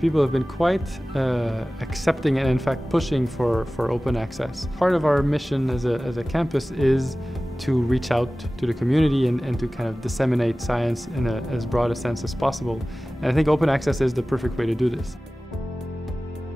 People have been quite uh, accepting and in fact pushing for, for open access. Part of our mission as a, as a campus is to reach out to the community and, and to kind of disseminate science in a, as broad a sense as possible. And I think open access is the perfect way to do this.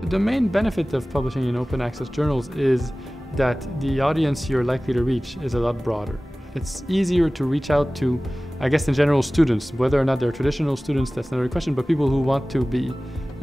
The main benefit of publishing in open access journals is that the audience you're likely to reach is a lot broader. It's easier to reach out to, I guess in general, students, whether or not they're traditional students, that's another question, but people who want to be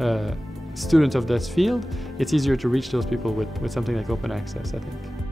uh, students of this field, it's easier to reach those people with, with something like open access, I think.